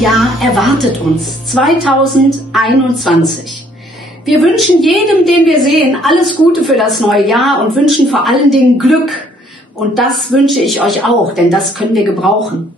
Jahr erwartet uns, 2021. Wir wünschen jedem, den wir sehen, alles Gute für das neue Jahr und wünschen vor allen Dingen Glück. Und das wünsche ich euch auch, denn das können wir gebrauchen.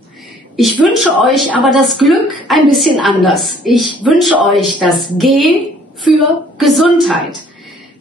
Ich wünsche euch aber das Glück ein bisschen anders. Ich wünsche euch das G für Gesundheit,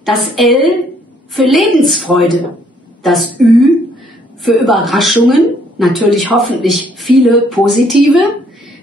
das L für Lebensfreude, das Ü für Überraschungen, natürlich hoffentlich viele positive,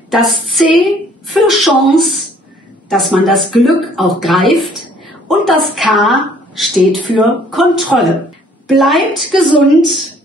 das C für Chance, dass man das Glück auch greift und das K steht für Kontrolle. Bleibt gesund,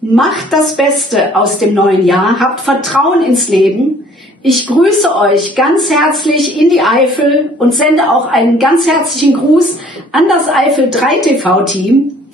macht das Beste aus dem neuen Jahr, habt Vertrauen ins Leben. Ich grüße euch ganz herzlich in die Eifel und sende auch einen ganz herzlichen Gruß an das Eifel 3 TV Team.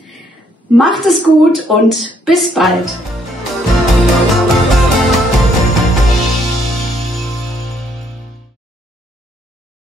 Macht es gut und bis bald.